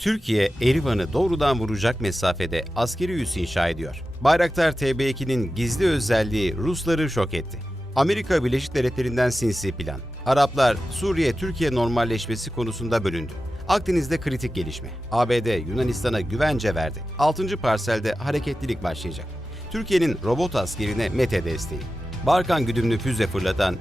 Türkiye, Erivan'ı doğrudan vuracak mesafede askeri üs inşa ediyor. Bayraktar TB2'nin gizli özelliği Rusları şok etti. Amerika Birleşik Devletleri'nden sinsi plan. Araplar Suriye-Türkiye normalleşmesi konusunda bölündü. Akdeniz'de kritik gelişme. ABD Yunanistan'a güvence verdi. 6. parselde hareketlilik başlayacak. Türkiye'nin robot askerine METE desteği. Barkan güdümlü füze fırlatan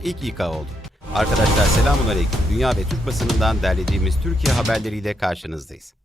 ilk İK oldu. Arkadaşlar selamun aleyküm. Dünya ve Türk basınından derlediğimiz Türkiye haberleriyle karşınızdayız.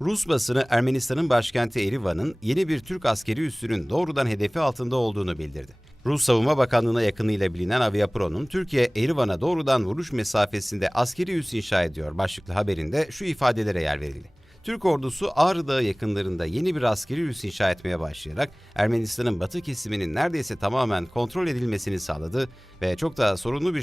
Rus basını Ermenistan'ın başkenti Erivan'ın yeni bir Türk askeri üssünün doğrudan hedefi altında olduğunu bildirdi. Rus Savunma Bakanlığı'na yakınıyla bilinen Aviapro'nun Türkiye Erivan'a doğrudan vuruş mesafesinde askeri üs inşa ediyor başlıklı haberinde şu ifadelere yer verildi. Türk ordusu Ağrı Dağı yakınlarında yeni bir askeri üs inşa etmeye başlayarak Ermenistan'ın batı kesiminin neredeyse tamamen kontrol edilmesini sağladı ve çok daha sorunlu bir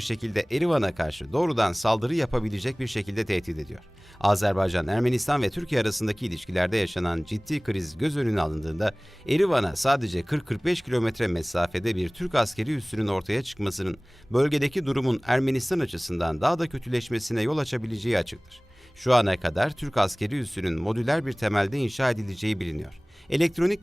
şekilde Erivan'a karşı doğrudan saldırı yapabilecek bir şekilde tehdit ediyor. Azerbaycan, Ermenistan ve Türkiye arasındaki ilişkilerde yaşanan ciddi kriz göz önüne alındığında Erivan'a sadece 40-45 kilometre mesafede bir Türk askeri üssünün ortaya çıkmasının bölgedeki durumun Ermenistan açısından daha da kötüleşmesine yol açabileceği açıktır. Şu ana kadar Türk askeri üssünün modüler bir temelde inşa edileceği biliniyor. Elektronik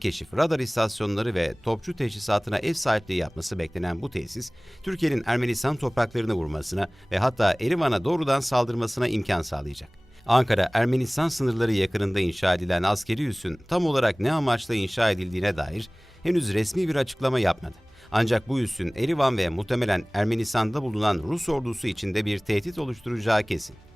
keşif, radar istasyonları ve topçu teçhizatına ev sahipliği yapması beklenen bu tesis, Türkiye'nin Ermenistan topraklarını vurmasına ve hatta Erivan'a doğrudan saldırmasına imkan sağlayacak. Ankara, Ermenistan sınırları yakınında inşa edilen askeri üssün tam olarak ne amaçla inşa edildiğine dair henüz resmi bir açıklama yapmadı. Ancak bu üssün Erivan ve muhtemelen Ermenistan'da bulunan Rus ordusu içinde bir tehdit oluşturacağı kesin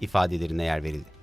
ifadelerine yer verildi.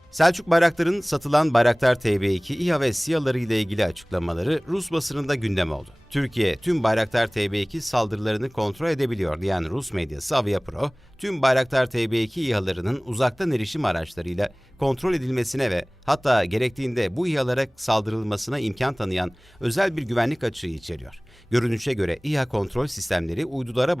Selçuk Bayraktar'ın satılan Bayraktar TB2 İHA ve SİHA'ları ile ilgili açıklamaları Rus basınında gündem oldu. Türkiye tüm Bayraktar TB2 saldırılarını kontrol edebiliyor diyen Rus medyası Aviapro, tüm Bayraktar TB2 İHA'larının uzaktan erişim araçlarıyla kontrol edilmesine ve hatta gerektiğinde bu İHA'lara saldırılmasına imkan tanıyan özel bir güvenlik açığı içeriyor. Görünüşe göre İHA kontrol sistemleri uydulara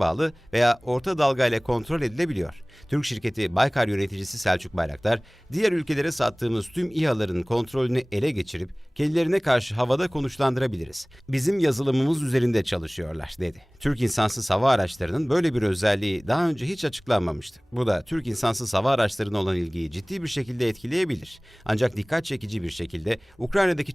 bağlı veya orta dalgayla kontrol edilebiliyor. Türk şirketi Baykar yöneticisi Selçuk Bayraktar, diğer ülkelere sattığımız tüm İHA'ların kontrolünü ele geçirip kendilerine karşı havada konuşlandırabiliriz. Bizim yazılımımız üzerinde çalışıyorlar dedi. Türk insansız hava araçlarının böyle bir özelliği daha önce hiç açıklanmamıştı. Bu da Türk insansız hava araçlarına olan ilgiyi ciddi bir şekilde etkileyebilir. Ancak dikkat çekici bir şekilde Ukrayna'daki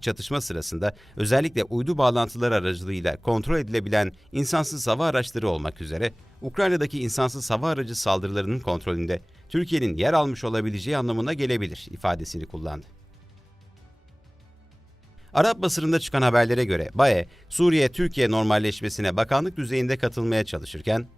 çatışma sırasında özellikle uydu bağlantıları aracılığıyla kontrol edilebilen insansız hava araçları olmak üzere Ukrayna'daki insansız hava aracı saldırılarının kontrolünde Türkiye'nin yer almış olabileceği anlamına gelebilir ifadesini kullandı. Arap basınında çıkan haberlere göre BAE, Suriye-Türkiye normalleşmesine bakanlık düzeyinde katılmaya çalışırken,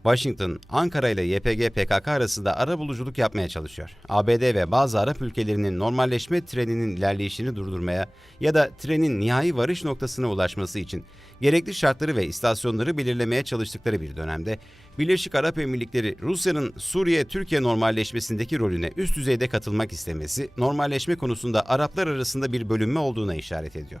Washington, Ankara ile YPG PKK arasında ara buluculuk yapmaya çalışıyor. ABD ve bazı Arap ülkelerinin normalleşme treninin ilerleyişini durdurmaya ya da trenin nihai varış noktasına ulaşması için gerekli şartları ve istasyonları belirlemeye çalıştıkları bir dönemde Birleşik Arap Emirlikleri Rusya'nın Suriye-Türkiye normalleşmesindeki rolüne üst düzeyde katılmak istemesi normalleşme konusunda Araplar arasında bir bölünme olduğuna işaret ediyor.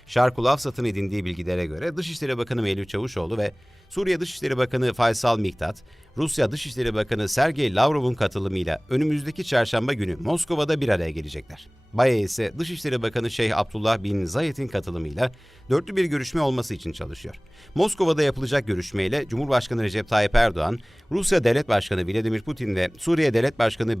Şarkul Afsat'ın edindiği bilgilere göre Dışişleri Bakanı Mevlüt Çavuşoğlu ve Suriye Dışişleri Bakanı Faysal Miktat, Rusya Dışişleri Bakanı Sergey Lavrov'un katılımıyla önümüzdeki çarşamba günü Moskova'da bir araya gelecekler. Baye ise Dışişleri Bakanı Şeyh Abdullah bin Zayed'in katılımıyla dörtlü bir görüşme olması için çalışıyor. Moskova'da yapılacak görüşmeyle Cumhurbaşkanı Recep Tayyip Erdoğan, Rusya Devlet Başkanı Vladimir Putin ve Suriye Devlet Başkanı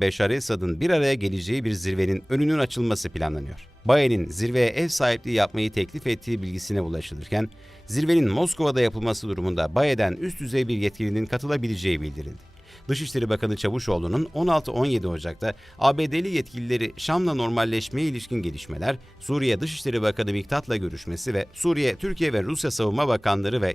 Beşar Esad'ın bir araya geleceği bir zirvenin önünün açılması planlanıyor. Baye'nin zirveye ev sahipliği yapmayı teklif ettiği bilgisine ulaşılırken, zirvenin Moskova'da yapılması durumunda Baye'den üst düzey bir yetkilinin katılabileceği bildirildi. Dışişleri Bakanı Çavuşoğlu'nun 16-17 Ocak'ta ABD'li yetkilileri Şam'la normalleşmeye ilişkin gelişmeler, Suriye Dışişleri Bakanı Miktat'la görüşmesi ve Suriye, Türkiye ve Rusya Savunma Bakanları ve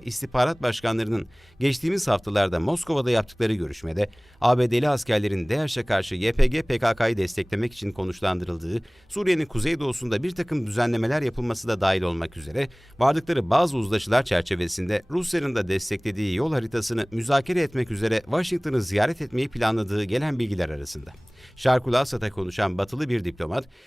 istihbarat başkanlarının geçtiğimiz haftalarda Moskova'da yaptıkları görüşmede ABD'li askerlerin DAEŞ'e karşı YPG PKK'yı desteklemek için konuşlandırıldığı, Suriye'nin kuzeydoğusunda bir takım düzenlemeler yapılması da dahil olmak üzere vardıkları bazı uzlaşılar çerçevesinde Rusya'nın da desteklediği yol haritasını müzakere etmek üzere Washington'ı ziyaret etmeyi planladığı gelen bilgiler arasında. Şarkul Asat'a konuşan batılı bir diplomat,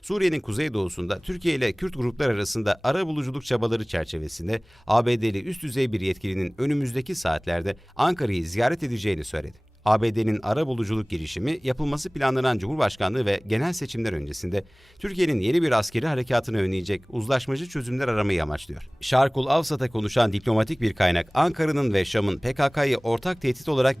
Suriye'nin kuzeydoğusunda Türkiye ile Kürt gruplar arasında ara buluculuk çabaları çerçevesinde ABD'li üst düzey bir yetkilinin önümüzdeki saatlerde Ankara'yı ziyaret edeceğini söyledi. ABD'nin ara buluculuk girişimi yapılması planlanan Cumhurbaşkanlığı ve genel seçimler öncesinde Türkiye'nin yeni bir askeri harekatını önleyecek uzlaşmacı çözümler aramayı amaçlıyor. Şarkul Avsat'a konuşan diplomatik bir kaynak Ankara'nın ve Şam'ın PKK'yı ortak tehdit olarak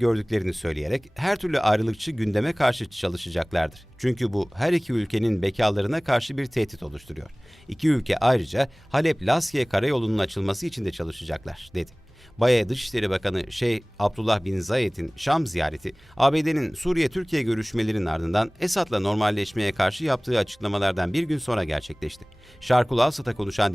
gördüklerini söyleyerek her türlü ayrılıkçı gündeme karşı çalışacaklardır. Çünkü bu her iki ülkenin bekarlarına karşı bir tehdit oluşturuyor. İki ülke ayrıca Halep-Laskiye karayolunun açılması için de çalışacaklar, dedi. Baye Dışişleri Bakanı Şeyh Abdullah bin Zayed'in Şam ziyareti, ABD'nin Suriye-Türkiye görüşmelerinin ardından Esad'la normalleşmeye karşı yaptığı açıklamalardan bir gün sonra gerçekleşti. Şarkul Avsat'a konuşan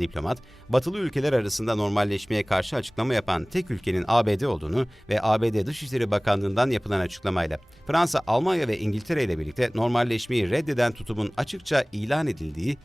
diplomat, batılı ülkeler arasında normalleşmeye karşı açıklama yapan tek ülkenin ABD olduğunu ve ABD Dışişleri Bakanlığı'ndan yapılan açıklamayla Fransa, Almanya ve İngiltere ile birlikte normalleşmeyi reddeden tutumun açıkça ilan edildiği,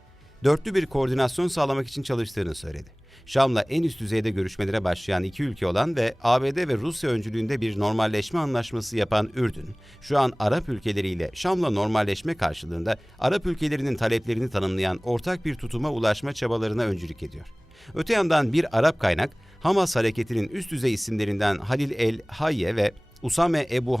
dörtlü bir koordinasyon sağlamak için çalıştığını söyledi. Şam'la en üst düzeyde görüşmelere başlayan iki ülke olan ve ABD ve Rusya öncülüğünde bir normalleşme anlaşması yapan Ürdün, şu an Arap ülkeleriyle Şam'la normalleşme karşılığında Arap ülkelerinin taleplerini tanımlayan ortak bir tutuma ulaşma çabalarına öncülük ediyor. Öte yandan bir Arap kaynak, Hamas hareketinin üst düzey isimlerinden Halil El Hayye ve Usame Ebu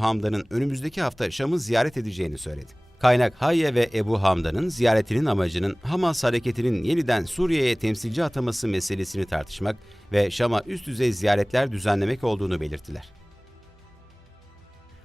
Hamdan'ın önümüzdeki hafta Şam'ı ziyaret edeceğini söyledi. Kaynak Hayye ve Ebu Hamdan'ın ziyaretinin amacının Hamas hareketinin yeniden Suriye'ye temsilci ataması meselesini tartışmak ve Şam'a üst düzey ziyaretler düzenlemek olduğunu belirttiler.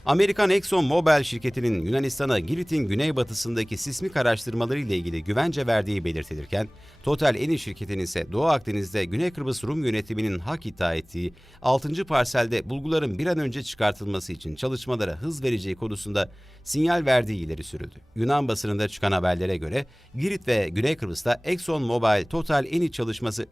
Amerikan Exxon Mobil şirketinin Yunanistan'a Girit'in güneybatısındaki sismik araştırmaları ile ilgili güvence verdiği belirtilirken, Total Eni şirketinin ise Doğu Akdeniz'de Güney Kıbrıs Rum yönetiminin hak iddia ettiği 6. parselde bulguların bir an önce çıkartılması için çalışmalara hız vereceği konusunda sinyal verdiği ileri sürüldü. Yunan basınında çıkan haberlere göre Girit ve Güney Kıbrıs'ta Exxon Mobil Total Eni çalışması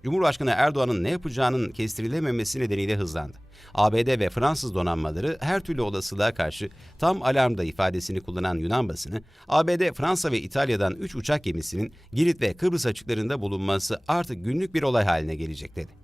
Cumhurbaşkanı Erdoğan'ın ne yapacağının kestirilememesi nedeniyle hızlandı. ABD ve Fransız donanmaları her türlü olasılığa karşı tam alarmda ifadesini kullanan Yunan basını, ABD, Fransa ve İtalya'dan 3 uçak gemisinin Girit ve Kıbrıs açıklarında bulunması artık günlük bir olay haline gelecek dedi.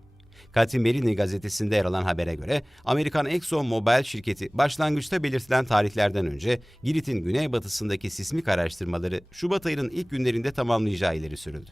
Katimberini gazetesinde yer alan habere göre Amerikan Exxon Mobil şirketi başlangıçta belirtilen tarihlerden önce Girit'in güneybatısındaki sismik araştırmaları Şubat ayının ilk günlerinde tamamlayacağı ileri sürüldü.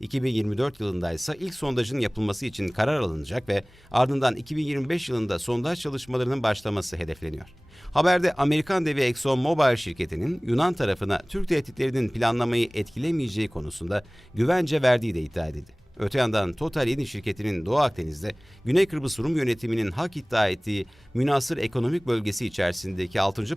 2024 yılında ise ilk sondajın yapılması için karar alınacak ve ardından 2025 yılında sondaj çalışmalarının başlaması hedefleniyor. Haberde Amerikan devi Exxon Mobil şirketinin Yunan tarafına Türk tehditlerinin planlamayı etkilemeyeceği konusunda güvence verdiği de iddia edildi. Öte yandan Total Yeni şirketinin Doğu Akdeniz'de Güney Kıbrıs Rum yönetiminin hak iddia ettiği münasır ekonomik bölgesi içerisindeki 6.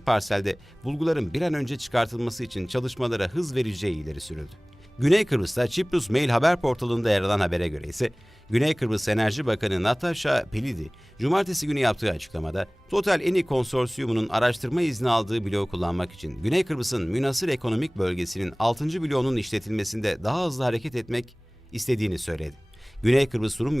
parselde bulguların bir an önce çıkartılması için çalışmalara hız vereceği ileri sürüldü. Güney Kıbrıs'ta Çiprus Mail haber portalında yer alan habere göre ise Güney Kıbrıs Enerji Bakanı Natasha Pelidi, cumartesi günü yaptığı açıklamada, Total Eni Konsorsiyumu'nun araştırma izni aldığı bloğu kullanmak için Güney Kıbrıs'ın münasır ekonomik bölgesinin 6. bloğunun işletilmesinde daha hızlı hareket etmek istediğini söyledi. Güney Kıbrıs Rum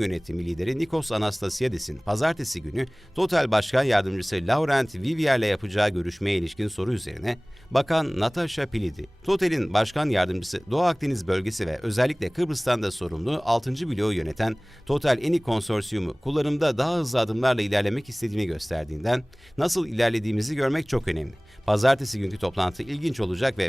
Yönetimi lideri Nikos Anastasiadis'in pazartesi günü Total Başkan Yardımcısı Laurent Vivier'le yapacağı görüşmeye ilişkin soru üzerine Bakan Natasha Pilidi, Total'in Başkan Yardımcısı Doğu Akdeniz bölgesi ve özellikle Kıbrıs'tan da sorumlu 6. bloğu yöneten Total Eni Konsorsiyumu kullanımda daha hızlı adımlarla ilerlemek istediğini gösterdiğinden nasıl ilerlediğimizi görmek çok önemli. Pazartesi günkü toplantı ilginç olacak ve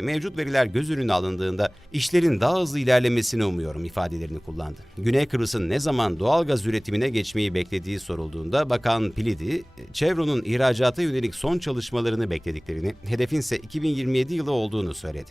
mevcut veriler göz önüne alındığında işlerin daha hızlı ilerlemesini umuyorum ifadelerini kullandı. Güney Kıbrıs'ın ne zaman doğal gaz üretimine geçmeyi beklediği sorulduğunda Bakan Pilidi, Chevron'un ihracata yönelik son çalışmalarını beklediklerini, hedefin ise 2027 yılı olduğunu söyledi.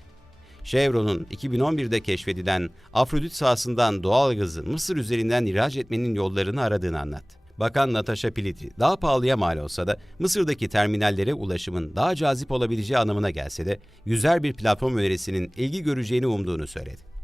Chevron'un 2011'de keşfedilen Afrodit sahasından doğal gazı Mısır üzerinden ihraç etmenin yollarını aradığını anlattı. Bakan Natasha Piliti, daha pahalıya mal olsa da Mısır'daki terminallere ulaşımın daha cazip olabileceği anlamına gelse de yüzer bir platform önerisinin ilgi göreceğini umduğunu söyledi.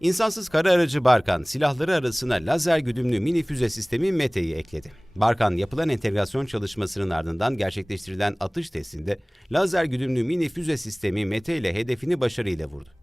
İnsansız kara aracı Barkan, silahları arasına lazer güdümlü mini füze sistemi METE'yi ekledi. Barkan, yapılan entegrasyon çalışmasının ardından gerçekleştirilen atış testinde lazer güdümlü mini füze sistemi METE ile hedefini başarıyla vurdu.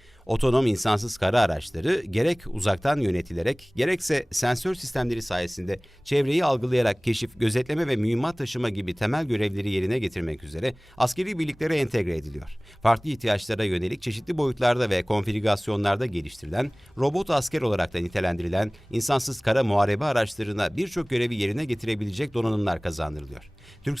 Otonom insansız kara araçları gerek uzaktan yönetilerek gerekse sensör sistemleri sayesinde çevreyi algılayarak keşif, gözetleme ve mühimmat taşıma gibi temel görevleri yerine getirmek üzere askeri birliklere entegre ediliyor. Farklı ihtiyaçlara yönelik çeşitli boyutlarda ve konfigürasyonlarda geliştirilen, robot asker olarak da nitelendirilen insansız kara muharebe araçlarına birçok görevi yerine getirebilecek donanımlar kazandırılıyor. Türk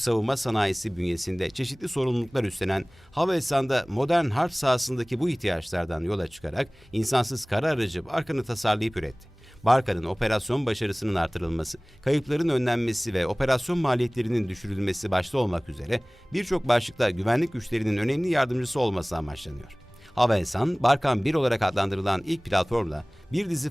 savunma sanayisi bünyesinde çeşitli sorumluluklar üstlenen Havelsan'da modern harp sahasındaki bu ihtiyaçlardan yola çıkarak insansız kara aracı Barkan'ı tasarlayıp üretti. Barkan'ın operasyon başarısının artırılması, kayıpların önlenmesi ve operasyon maliyetlerinin düşürülmesi başta olmak üzere birçok başlıkta güvenlik güçlerinin önemli yardımcısı olması amaçlanıyor. Havelsan, Barkan 1 olarak adlandırılan ilk platformla bir dizi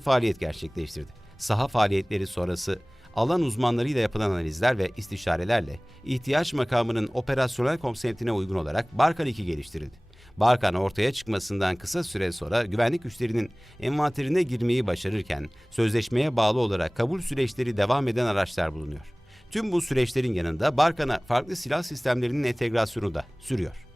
faaliyet gerçekleştirdi. Saha faaliyetleri sonrası alan uzmanlarıyla yapılan analizler ve istişarelerle ihtiyaç makamının operasyonel konseptine uygun olarak Barkan 2 geliştirildi. Barkan ortaya çıkmasından kısa süre sonra güvenlik güçlerinin envanterine girmeyi başarırken sözleşmeye bağlı olarak kabul süreçleri devam eden araçlar bulunuyor. Tüm bu süreçlerin yanında Barkan'a farklı silah sistemlerinin entegrasyonu da sürüyor.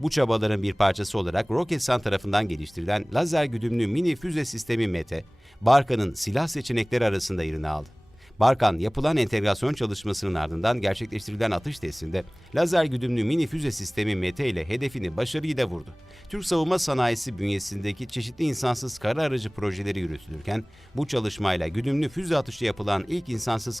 Bu çabaların bir parçası olarak Roketsan tarafından geliştirilen lazer güdümlü mini füze sistemi METE, Barkan'ın silah seçenekleri arasında yerini aldı. Barkan yapılan entegrasyon çalışmasının ardından gerçekleştirilen atış testinde lazer güdümlü mini füze sistemi METE ile hedefini başarıyla vurdu. Türk savunma sanayisi bünyesindeki çeşitli insansız kara aracı projeleri yürütülürken bu çalışmayla güdümlü füze atışı yapılan ilk insansız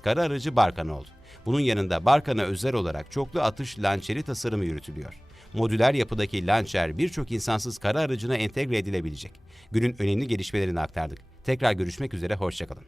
kara aracı Barkan oldu. Bunun yanında Barkan'a özel olarak çoklu atış lançeri tasarımı yürütülüyor. Modüler yapıdaki lançer birçok insansız kara aracına entegre edilebilecek. Günün önemli gelişmelerini aktardık. Tekrar görüşmek üzere, hoşçakalın.